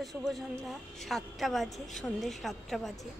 সকাল শুভ সন্ধ্যা। সাতটা বাজে সন্ধ্যে সাতটা বাজে।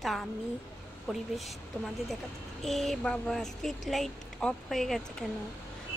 তা আমি পরিবেশ তোমাদের দেখাতে এ বাবা স্ট্রিট লাইট অফ হয়ে গেছে কেন?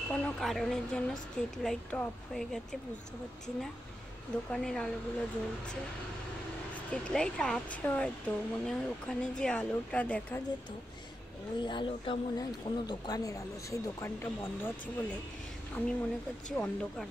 কোনো কারণের জন্য স্ট্রিট লাইটটা অফ হয়ে গেছে বুঝতে পারছি না। দোকানের আলোগুলো জ্বলছে। স্ট্রিট লাইট আছে হয়তো, মনে হয় ওখানে যে আলোটা দেখা যেত, ওই আলোটা মনে হয় কোনো দোকানের আলো। সেই দোকানটা বন্ধ আছে বলে আমি মনে করছি অন্ধকার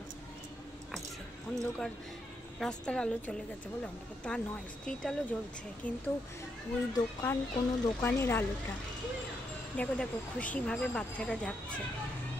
আছে। অন্ধকার রাস্তার আলো চলে গেছে বলে অন্ধকার তা নয় স্ট্রিট আলো জ্বলছে। কিন্তু ওই দোকান, কোনো দোকানের আলোটা। দেখো দেখো, খুশিভাবে বাচ্চারা যাচ্ছে।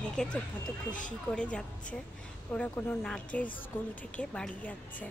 দেখেছ কত খুশি করে যাচ্ছে? ওরা কোনো নাচের স্কুল থেকে বাড়ি যাচ্ছে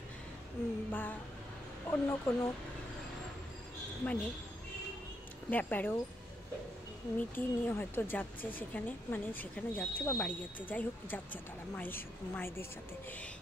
বা অন্য কোনো মানে ব্যাপারেও মিটিং নিয়ে হয়তো যাচ্ছে সেখানে মানে সেখানে যাচ্ছে বা বাড়ি যাচ্ছে, যাই হোক যাচ্ছে তারা মায়ের মায়েদের সাথে।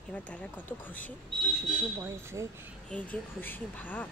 এবার তারা কত খুশি শিশু বয়সে এই যে খুশি ভাব,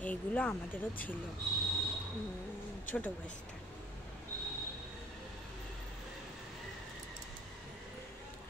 এইগুলো আমাদেরও ছিল। ছোট বয়সটা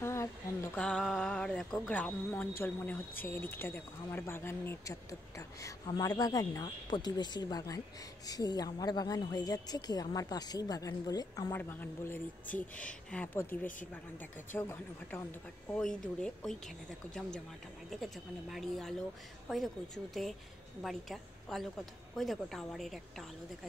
আর অন্ধকার, দেখো গ্রাম অঞ্চল মনে হচ্ছে এদিকটা, দেখো আমার বাগানের চত্বরটা। আমার বাগান না, প্রতিবেশীর বাগান। সেই আমার বাগান হয়ে যাচ্ছে কি আমার পাশেই বাগান বলে আমার বাগান বলে দিচ্ছি। হ্যাঁ প্রতিবেশীর বাগান, দেখেছ? ঘন ঘটা অন্ধকার। ওই দূরে ওইখানে, দেখো জমজমাটা বাড়ি দেখেছ? ওখানে বাড়ি, আলো। ওই দেখো উঁচুতে বাড়িটা, আলো কথা ওই দেখো টাওয়ারের একটা আলো দেখা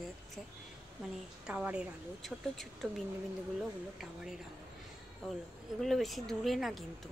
যাচ্ছে। মানে টাওয়ারের আলো, ছোট ছোট্ট বিন্দু বিন্দুগুলো ওগুলো টাওয়ারের আলো। হলো এগুলো বেশি দূরে না কিন্তু,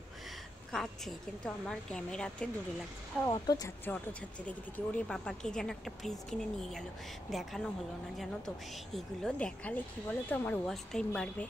কাছে, কিন্তু আমার ক্যামেরাতে দূরে লাগছে। আর অটো ছাড়ছে অটো ছাড়ছে, দেখি দেখি, ওরে বাবাকে যেন একটা ফ্রিজ কিনে নিয়ে গেল। দেখানো হলো না, জানো তো? এগুলো দেখালে কি বলো তো আমার ওয়াচ টাইম বাড়বে।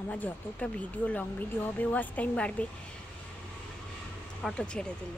আমার যতটা ভিডিও লং ভিডিও হবে ওয়াচ টাইম বাড়বে। অটো ছেড়ে দিল।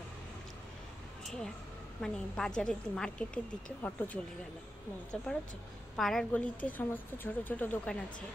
মানে বাজারের মার্কেটের দিকে অটো চলে গেল। বুঝতে পারছ? পাড়ার গলিতে সমস্ত ছোট ছোট দোকান আছে।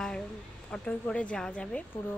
আর অটোয় করে যাওয়া যাবে পুরো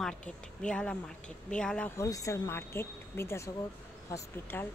market, Behala market, Behala wholesale market, Vidyasagar hospital,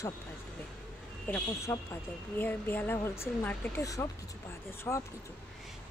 সব পাওয়া যাবে। এরকম সব পাওয়া যায় বেহালা হোলসেল মার্কেটে সব কিছু পাওয়া যায়, সব কিছু।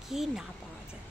কী না পাওয়া যায়?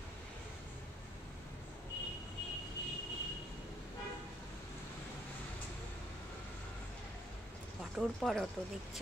অটোর পর অটো, দেখছ?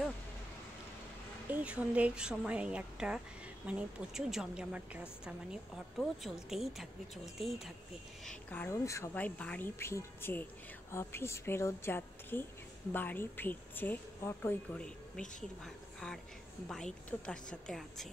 এই সন্ধ্যের সময় একটা মানে প্রচুর জমজমাট রাস্তা মানে অটো চলতেই থাকবে চলতেই থাকবে। কারণ সবাই বাড়ি ফিরছে, অফিস ফেরত যাত্রী বাড়ি ফিরছে অটোই করে বেশিরভাগ, আর বাইক তো তার সাথে আছে।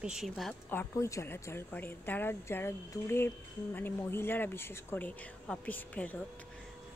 বেশিরভাগ অটোই চলাচল করে। তারা যারা দূরে মানে মহিলারা বিশেষ করে অফিস ফেরত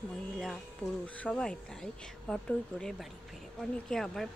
মহিলা, পুরুষ, সবাই প্রায় অটোই করে বাড়ি ফেরে। অনেকে আবার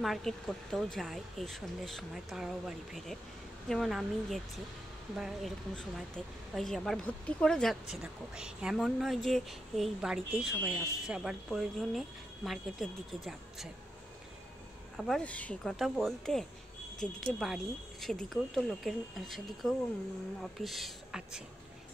মার্কেট করতেও যায় এই সন্ধ্যের সময়, তারাও বাড়ি ফেরে। যেমন আমি গেছি বা এরকম সময়তে, ওই যে আবার ভর্তি করে যাচ্ছে, দেখো। এমন নয় যে এই বাড়িতেই সবাই আসছে, আবার প্রয়োজনে মার্কেটের দিকে যাচ্ছে। আবার সে কথা বলতে, যেদিকে বাড়ি, সেদিকেও তো লোকের, সেদিকেও অফিস আছে।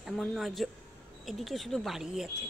এমন নয় যে এদিকে শুধু বাড়িই আছে।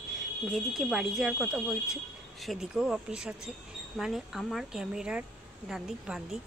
যেদিকে বাড়ি যাওয়ার কথা বলছি, সেদিকেও অফিস আছে। মানে আমার ক্যামেরার ডান দিক বাম দিক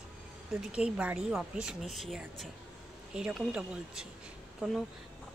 দুদিকেই বাড়ি অফিস মিশিয়ে আছে। এইরকমটা বলছি। কোনো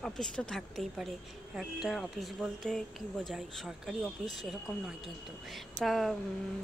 অফিস তো থাকতেই পারে। একটা অফিস বলতে কি বোঝায়? সরকারি অফিস এরকম নয় কিন্তু। তা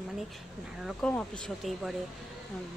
মানে নানা রকম অফিস হতেই পারে।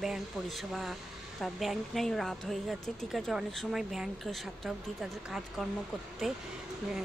ব্যাংক পরিষেবা তা ব্যাংক নাই, রাত হয়ে গেছে। ঠিক আছে, অনেক সময় ব্যাংক সাতটা অবধি তাদের কাজকর্ম করতে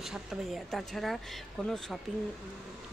সাতটা বেজে যায়। তাছাড়া কোনো শপিং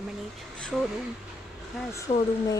মানে শোরুম হ্যাঁ শোরুমে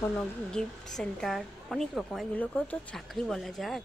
কোনো গিফট সেন্টার অনেক রকম। এগুলোকেও তো চাকরি বলা যায়।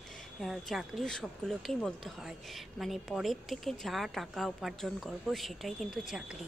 চাকরি সবগুলোকেই বলতে হয়। মানে পরের থেকে যা টাকা উপার্জন করব সেটাই কিন্তু চাকরি।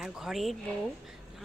আর ঘরের বউ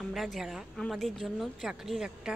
আমরা যারা, আমাদের জন্য চাকরির একটা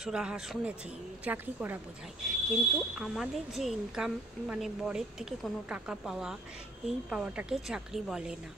সুরাহা শুনেছি, চাকরি করা বোঝায়। কিন্তু আমাদের যে ইনকাম মানে বরের থেকে কোনো টাকা পাওয়া, এই পাওয়াটাকে চাকরি বলে না।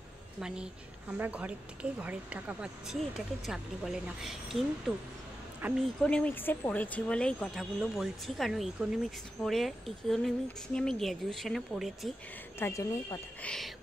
মানে আমরা ঘরের থেকে ঘরের টাকা পাচ্ছি, এটাকে চাকরি বলে না। কিন্তু আমি ইকোনমিক্সে পড়েছি বলে এই কথাগুলো বলছি, কারণ ইকোনমিক্স পড়ে ইকোনমিক্স নিয়ে আমি গ্র্যাজুয়েশনে পড়েছি, তার জন্য এই কথা।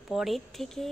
পরের থেকে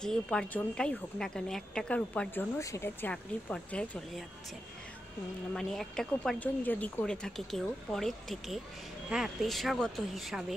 যে উপার্জনটাই হোক না কেন, এক টাকার উপার্জনও সেটা চাকরির পর্যায়ে চলে যাচ্ছে। মানে এক টাকা উপার্জন যদি করে থাকে কেউ, পরের থেকে হ্যাঁ পেশাগত হিসাবে,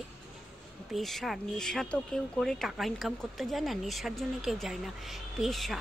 পেশা, নেশা তো কেউ করে টাকা ইনকাম করতে যায় না, নেশার জন্য কেউ যায় না। পেশা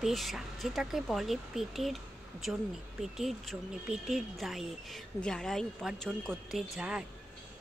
পেশা, যেটাকে বলে পেটের জন্যে পেটের জন্যে, পেটের দায়ে যারাই উপার্জন করতে যায়,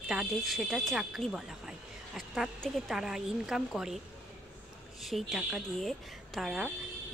তাদের সেটা চাকরি বলা হয়। আর তার থেকে তারা ইনকাম করে সেই টাকা দিয়ে তারা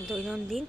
দৈনন্দিন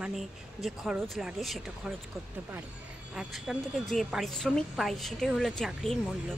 মানে যে খরচ লাগে সেটা খরচ করতে পারে। আর সেখান থেকে যে পারিশ্রমিক পায় সেটাই হলো চাকরির মূল্য।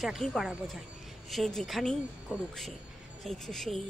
চাকরি করা বোঝায়। সে যেখানেই করুক সে, সেই সেই,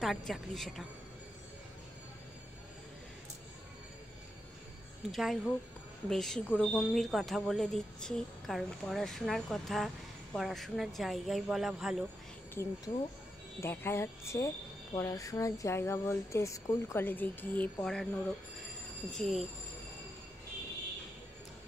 তার চাকরি সেটা। যাই হোক, বেশি গুরুগম্ভীর কথা বলে দিচ্ছি, কারণ পড়াশোনার কথা, পড়াশোনার জায়গায় বলা ভালো। কিন্তু দেখা যাচ্ছে পড়াশোনার জায়গা বলতে স্কুল কলেজে গিয়ে পড়ানোর যে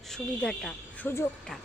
সুবিধাটা, সুযোগটা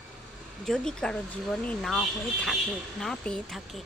যদি কারও জীবনে না হয়ে থাকে, না পেয়ে থাকে,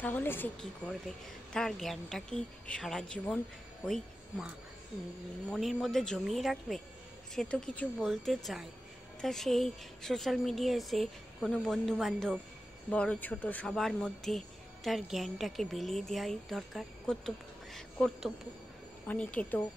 তাহলে সে কি করবে? তার জ্ঞানটা কি সারা জীবন ওই মা মনের মধ্যে জমিয়ে রাখবে? সে তো কিছু বলতে চায়। তা সেই সোশ্যাল মিডিয়ায় সে কোনো বন্ধু বান্ধব বড়, ছোট সবার মধ্যে তার জ্ঞানটাকে বিলিয়ে দেওয়াই দরকার। কর্তব্য কর্তব্য। অনেকে তো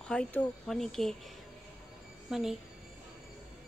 হয়তো অনেকে মানে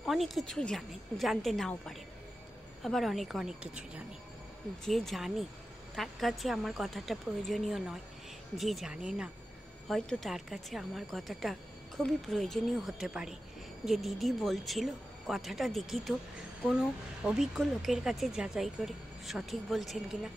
অনেক কিছুই জানে, জানতে নাও পারে। আবার অনেকে অনেক কিছু জানে। যে জানে, তার কাছে আমার কথাটা প্রয়োজনীয় নয়। যে জানে না, হয়তো তার কাছে আমার কথাটা খুবই প্রয়োজনীয় হতে পারে। যে দিদি বলছিল, কথাটা দেখি তো, কোনো অভিজ্ঞ লোকের কাছে যাচাই করে। সঠিক বলছেন কি না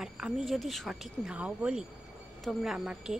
আর আমি যদি সঠিক নাও বলি, তোমরা আমাকে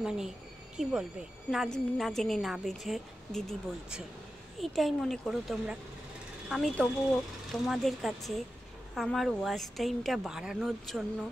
মানে কি বলবে? না না জেনে না বেঝে দিদি বলছে। এটাই মনে করো তোমরা। আমি তবুও তোমাদের কাছে আমার ওয়াচ টাইমটা বাড়ানোর জন্য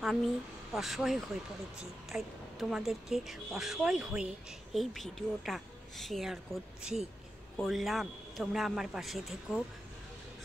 আমি অসহায় হয়ে পড়েছি। তাই তোমাদেরকে অসহায় হয়ে এই ভিডিওটা শেয়ার করছি, করলাম। তোমরা আমার পাশে থেকো।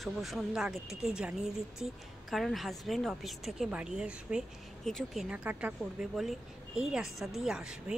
শুভ সন্ধ্যা আগের থেকেই জানিয়ে দিচ্ছি, কারণ হাজব্যান্ড অফিস থেকে বাড়ি আসবে, কিছু কেনাকাটা করবে বলে এই রাস্তা দিয়ে আসবে।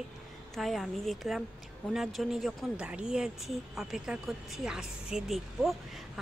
তাই আমি দেখলাম, ওনার জন্য যখন দাঁড়িয়ে আছি, অপেক্ষা করছি, আসছে দেখব,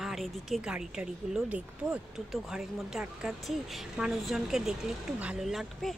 আর এদিকে গাড়ি টাড়িগুলো দেখব, একটু তো ঘরের মধ্যে আটকাচ্ছি, মানুষজনকে দেখলে একটু ভালো লাগবে।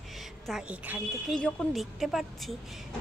তা এখান থেকেই যখন দেখতে পাচ্ছি,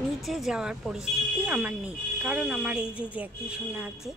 নিচে যাওয়ার পরিস্থিতি আমার নেই, কারণ আমার এই যে জ্যাকি শোনা আছে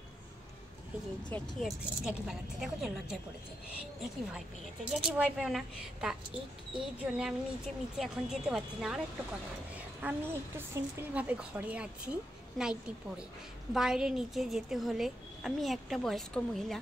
এই যে জ্যাকি জ্যাকি পালাচ্ছে দেখো যে লজ্জায় পড়েছে জ্যাকি ভয় পেয়ে গেছে জ্যাকি ভয় পেও না। তা এই এই জন্য আমি নিচে নিচে এখন যেতে পারছি না। আর একটু কথা আমি একটু সিম্পলভাবে ঘরে আছি, নাইটি পরে। বাইরে নিচে যেতে হলে আমি একটা বয়স্ক মহিলা,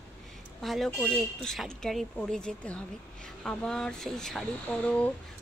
ভালো করে একটু শাড়ি টাড়ি পরে যেতে হবে। আবার সেই শাড়ি পরো,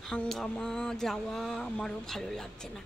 হাঙ্গামা, যাওয়া আমারও ভালো লাগছে না।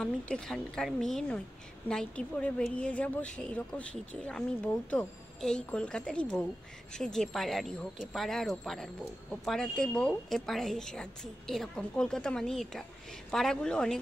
আমি তো এখানকার মেয়ে নই। নাইটি পরে বেরিয়ে যাব সেই রকম সিচুয়েশন। আমি বউ তো। এই কলকাতারই বউ। সে যে পাড়ারই হোক এ পাড়ার ও পাড়ার বউ। ও পাড়াতে বউ এ পাড়ায় এসে আছি। এরকম কলকাতা মানে এটা। পাড়াগুলো অনেক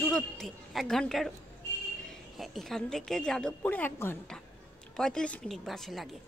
দূরত্বে এক ঘণ্টার হ্যাঁ, এখান থেকে যাদবপুর এক ঘণ্টা। পঁয়তাল্লিশ মিনিট বাসে লাগে।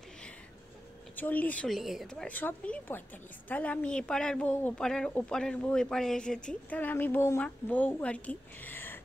চল্লিশও লেগে যেতে পারে। সব মিলিয়ে পঁয়তাল্লিশ। তাহলে আমি এ পাড়ার বউ ও পাড়ার ও পাড়ার বউ এপারে এসেছি। তাহলে আমি বৌমা বউ আর কি।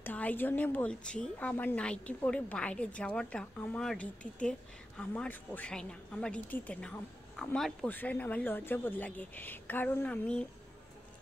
তাই জন্যে বলছি, আমার নাইটি পরে বাইরে যাওয়াটা আমার রীতিতে, আমার পোষায় না, আমার রীতিতে না, আমার পোষায় না, আমার লজ্জাবোধ লাগে। কারণ আমি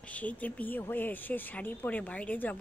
সেই যে বিয়ে হয়ে এসে শাড়ি পরে বাইরে যাব,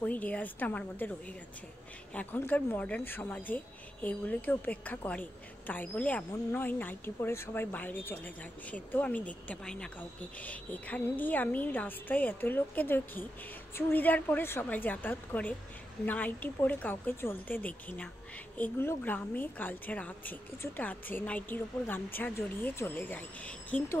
ওই রেওয়াজটা আমার মধ্যে রয়ে গেছে। এখনকার মডার্ন সমাজে এগুলোকে উপেক্ষা করে। তাই বলে এমন নয়, নাইটি পরে সবাই বাইরে চলে যায়। সে তো আমি দেখতে পাই না কাউকে। এখান দিয়ে আমি রাস্তায় এত লোককে দেখি, চুড়িদার পরে সবাই যাতায়াত করে। নাইটি পরে কাউকে চলতে দেখি না। এগুলো গ্রামে কালচার আছে, কিছুটা আছে। নাইটির ওপর গামছা জড়িয়ে চলে যায়। কিন্তু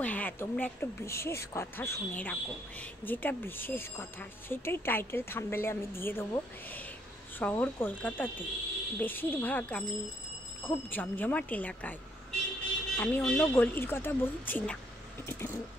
হ্যাঁ তোমরা একটা বিশেষ কথা শুনে রাখো। যেটা বিশেষ কথা, সেটাই টাইটেল থাম্বেলে আমি দিয়ে দেবো। শহর কলকাতাতে বেশিরভাগ আমি খুব জমজমাট এলাকায়। আমি অন্য গলির কথা বলছি না।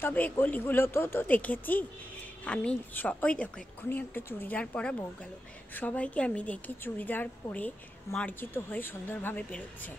তবে গলিগুলোতেও তো দেখেছি। আমি ওই দেখো, এক্ষুনি একটা চুড়িদার পরা বউ গেল। সবাইকে আমি দেখি চুড়িদার পরে মার্জিত হয়ে সুন্দরভাবে বেরোচ্ছে।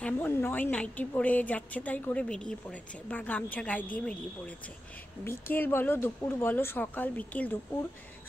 এমন নয় নাইটি পরে যাচ্ছে তাই করে বেরিয়ে পড়েছে বা গামছা গায়ে দিয়ে বেরিয়ে পড়েছে। বিকেল বলো, দুপুর বলো, সকাল, বিকেল, দুপুর,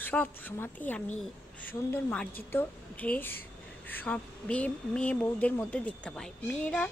সব সময়তেই আমি সুন্দর মার্জিত ড্রেস সব মেয়ে মেয়ে বউদের মধ্যে দেখতে পাই মেয়েরা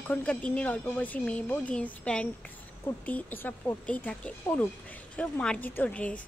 এখনকার দিনের অল্প বয়সী মেয়ে বউ জিন্স প্যান্ট কুর্তি এসব পরতেই থাকে। পরুক সব মার্জিত ড্রেস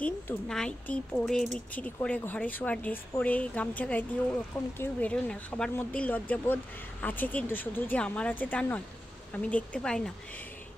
কিন্তু নাইটি পরে, বিচ্ছিরি করে, ঘরে শোয়ার ড্রেস পরে, গামছা গায়ে দিয়ে ওরকম কেউ বেরোয় না। সবার মধ্যেই লজ্জাবোধ আছে কিন্তু শুধু যে আমার আছে তা নয়, আমি দেখতে পাই না।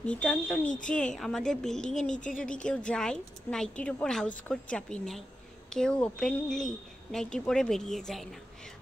নিতান্ত নিচে, আমাদের বিল্ডিংয়ের নিচে যদি কেউ যায় নাইটির ওপর হাউস কোট চাপিয়ে নেয়। কেউ ওপেনলি নাইটি পরে বেরিয়ে যায় না।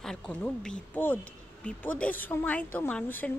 আর কোনো বিপদ, বিপদের সময় তো মানুষের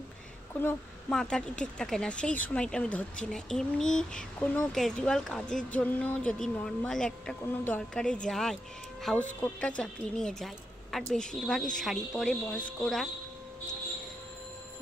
কোনো মাথাটি ঠিক থাকে না, সেই সময়টা আমি ধরছি না। এমনি কোনো ক্যাজুয়াল কাজের জন্য যদি নর্মাল একটা কোনো দরকারে যায় হাউস কোটটা চাপিয়ে নিয়ে যায়, আর বেশিরভাগই শাড়ি পরে বয়স্করা,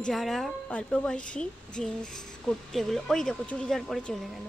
যারা অল্প বয়সী জিন্স কুর্তি এগুলো, ওই দেখো চুড়িদার পরে চলে গেল।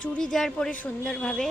চুড়িদার পরে সুন্দরভাবে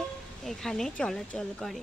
এখানে চলাচল করে।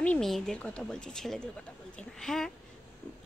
আমি মেয়েদের কথা বলছি, ছেলেদের কথা বলছি না। হ্যাঁ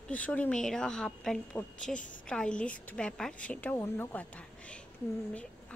কিশোরী মেয়েরা হাফ প্যান্ট পরছে স্টাইলিস্ট ব্যাপার, সেটা অন্য কথা।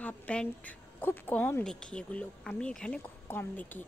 হাফ প্যান্ট খুব কম দেখি এগুলো, আমি এখানে খুব কম দেখি।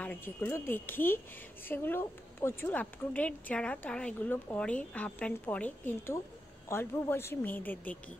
আর যেগুলো দেখি, সেগুলো প্রচুর আপ টু ডেট যারা, তারা এগুলো পরে হাফ প্যান্ট পরে, কিন্তু অল্প বয়সী মেয়েদের দেখি।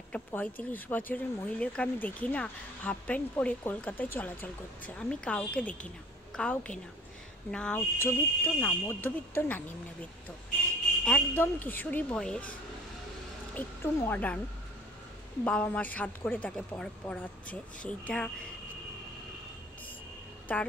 একটা পঁয়ত্রিশ বছরের মহিলাকে আমি দেখি না হাফ প্যান্ট পরে কলকাতায় চলাচল করছে। আমি কাউকে দেখি না, কাউকে না। না উচ্চবিত্ত, না মধ্যবিত্ত, না নিম্নবিত্ত। একদম কিশোরী বয়স, একটু মডার্ন বাবা মা সাদ করে তাকে পড়- পড়াচ্ছে। সেইটা তার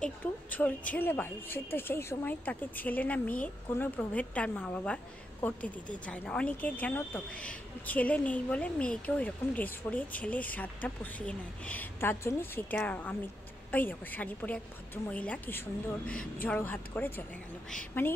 একটু ছোল- বয়স সে তো সেই সময় তাকে ছেলে না মেয়ে কোনো প্রভেদ তার মা বাবা করতে দিতে চায় না। অনেকে জানো তো, ছেলে নেই বলে মেয়েকেও এরকম ড্রেস পরিয়ে ছেলের স্বাদটা পুষিয়ে নেয়। তার জন্য সেটা আমি ওই দেখো শাড়ি পরে এক ভদ্রমহিলা কি সুন্দর জড়ো হাত করে চলে গেল। মানে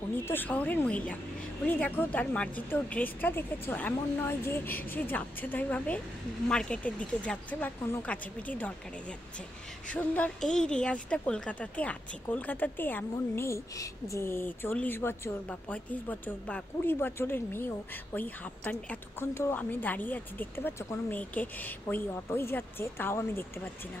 উনি তো শহরের মহিলা। উনি দেখো তার মার্জিত ড্রেসটা দেখেছ? এমন নয় যে সে যাচ্ছে তাইভাবে মার্কেটের দিকে যাচ্ছে বা কোনো কাছেপিঠি দরকারে যাচ্ছে। সুন্দর এই রেয়াজটা কলকাতাতে আছে। কলকাতাতে এমন নেই যে চল্লিশ বছর বা পঁয়ত্রিশ বছর বা কুড়ি বছরের মেয়েও ওই হাফ প্যান্ট এতক্ষণ তো আমি দাঁড়িয়ে আছি, দেখতে পাচ্ছ? কোনো মেয়েকে ওই অটোই যাচ্ছে, তাও আমি দেখতে পাচ্ছি না।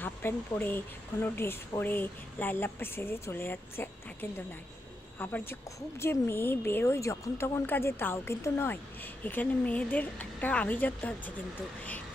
হাফ প্যান্ট পরে, কোনো ড্রেস পরে লাইলাপ্পা সেজে চলে যাচ্ছে, তা কিন্তু নয়। আবার যে খুব যে মেয়ে বেরোয় যখন তখন কাজে তাও কিন্তু নয়। এখানে মেয়েদের একটা আভিজাত্য আছে কিন্তু,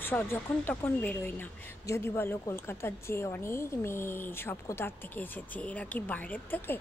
স- যখন তখন বেরোয় না। যদি বলো কলকাতার যে অনেক মেয়ে সব কোথার থেকে এসেছে, এরা কি বাইরের থেকে?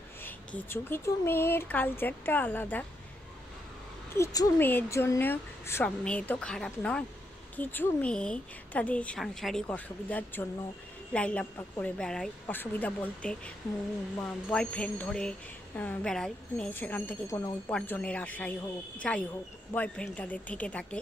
কিছু কিছু মেয়ের কালচারটা আলাদা। কিছু মেয়ের জন্য সব মেয়ে তো খারাপ নয়। কিছু মেয়ে তাদের সাংসারিক অসুবিধার জন্য লাইলাপ্পা করে বেড়ায়। অসুবিধা বলতে বয়ফ্রেন্ড ধরে বেড়ায়। মানে সেখান থেকে কোনো উপার্জনের আশাই হোক, যাই হোক বয়ফ্রেন্ড তাদের থেকে থাকে।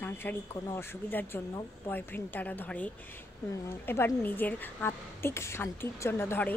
সাংসারিক কোনো অসুবিধার জন্য বয়ফ্রেন্ড তারা ধরে। এবার নিজের আত্মিক শান্তির জন্য ধরে।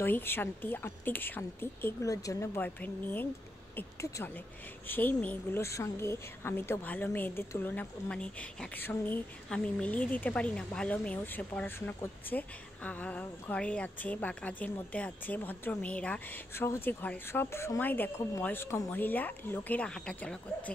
দৈহিক শান্তি, আত্মিক শান্তি, এগুলোর জন্য বয়ফ্রেন্ড নিয়ে একটু চলে। সেই মেয়েগুলোর সঙ্গে আমি তো ভালো মেয়েদের তুলনা মানে একসঙ্গে আমি মিলিয়ে দিতে পারি না। ভালো মেয়েও সে পড়াশোনা করছে ঘরে আছে বা কাজের মধ্যে আছে, ভদ্র মেয়েরা, সহজে ঘরে। সব সময় দেখো বয়স্ক মহিলা লোকেরা হাঁটাচলা করছে।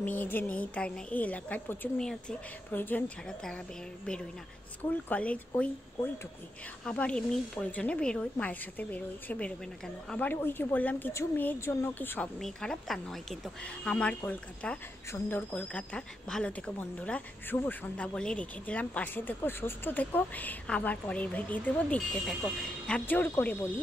মেয়ে যে নেই তাই না। এই এলাকায় প্রচুর মেয়ে আছে। প্রয়োজন ছাড়া তারা বের- বেরোয় না। স্কুল, কলেজ ওই, ওইটুকুই। আবার এমনি প্রয়োজনে বেরোয়, মায়ের সাথে বেরোয়, সে বেরোবে না কেন? আবার ওই যে বললাম, কিছু মেয়ের জন্য কি সব মেয়ে খারাপ? তা নয় কিন্তু। আমার কলকাতা, সুন্দর কলকাতা, ভালো থেকো বন্ধুরা। শুভ সন্ধ্যা বলে রেখে দিলাম। পাশে থেকো, সুস্থ থেকো। আবার পরের দেবো দেখতে থাকো। আর জোর করে বলি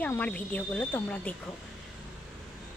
আমার ভিডিওগুলো তোমরা দেখো।